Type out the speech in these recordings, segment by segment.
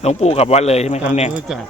หลวงปู่กับวัดเลยใช่ไหมครับเนี่ยรู้จัก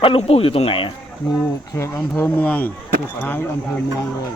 วัดหลวงปู่อยู่ตรงไหนอะอยู่เขตอำเภอเมืองสุดท้ายอำเภอเมืองเลย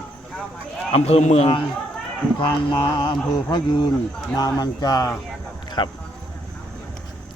อำเภอเมืองอยู่ทางมาอำเภอพระยืน มามันจาครับ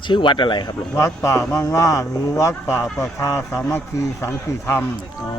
ชื่อวัดอะไรครับหลวงพ่อวัดป่าบ้านล่าหรือวัดป่าประชาสามัคคีสันติธรรมอ๋อ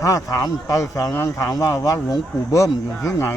ถ้าถามไปแถวนั้นถามว่าวัดหลวงปู่เบิ้มอยู่ที่ไหน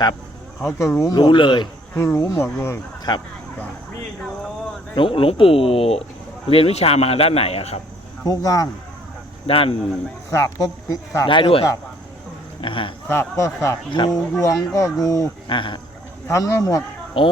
ครับ เขาจะรู้หมดรู้เลย คือรู้หมดเลยครับจ้ะ หลวงหลวงปู่เรียนวิชามาด้านไหนอะครับ ทุกด้านด้านสักก็สักได้ก็ด้วยสักอ่าฮะสักก็สักครับ ดูดวงก็ดูอ่าฮะทำได้หมดโอ้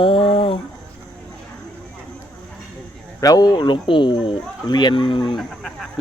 แล้วหลวงปู่เรียน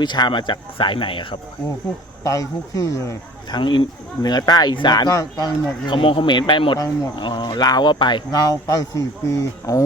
วิชามาจากสายไหนอะครับ โอ้ทุกไปทุกที่เลยทั้งอินเหนือใต้อีสานได้ไปหมดเลยขโมงเขมรไปหมดไปหมด อ๋อลาวก็ไป เราไปสี่ปีโอ้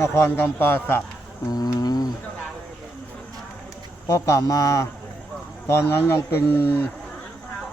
นครกำปาสักอืมก็กลับมา ตอนนั้นยังเป็น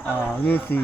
อ่าฤาษี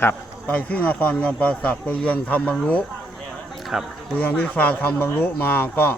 ครับไปที่นครกำปาสักไปเรียนธรรมบรรลุ ครับ เรียนวิชาธรรมบรรลุมาก็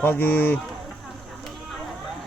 พอดี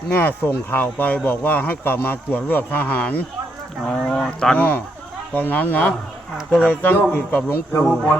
แม่ส่งข่าวไปบอกว่าให้กลับมาตรวจเลือดทหารอ๋อตอนตอนนั้นนะก็เลยตั้งจิตกับหลวงโยมปู่อุบล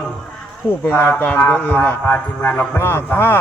ผู้เป็นอาจารย์ตัวเองอะพาทีมงานเราไปว่าถ้า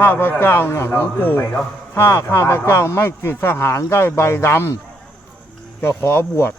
ข้าพเจ้าเนี่ยหลวงปู่ถ้าข้าพเจ้าไม่จิตทหารได้ใบดำจะขอบวช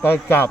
ไปจับ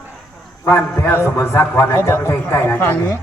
บ้านแพ้วสมุทรสาครนะเขาบจะอกไม่ใช่ใกล้นะทางนี้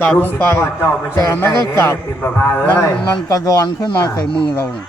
จับลงไปลูกศิษย์พ่อเจ้าไม่ใช่แต่ไม่ได้จับใกล้ติดประภาเลมันยมันกระดอนขึ้นมาใส่มือเราเนี่ย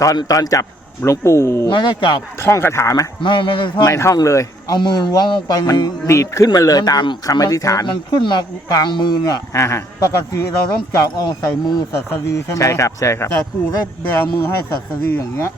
ตอนตอนจับหลวงปู่ไม่ได้จับท่องคาถาไหมไม่ไม่ได้ท่องไม่ท่องเลย เอามือล้วงลงไปในมันดีดขึ้นมาเลยนตามคำอธิษฐานมันขึ้นมากลางมือเนี่ยอ่าฮะปกติเราต้องจับเอาใส่มือสัตรีใช่ไหมใช่ครับใช่ครับแต่ปู่ได้แบมือให้สัตรีอย่างเงี้ย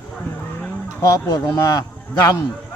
พอเปิดออกมา ด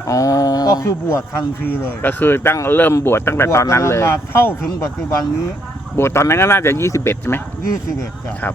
อ๋อำก็คือบวชทันทีเลยก็คือตั้งเริ่มบวชตั้งแต่ตอนนั้นเลย บวชมาเท่าถึงปัจจุบันนี้บวชตอนนั้นก็น่าจะ 21 ใช่ไหม21จ้ะครับ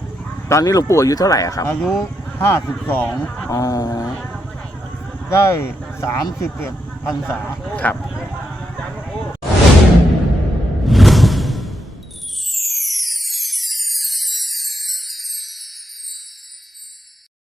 ตอนนี้หลวงปู่อายุเท่าไหร่อะครับอายุ52อ๋อได้31พรรษา ครับ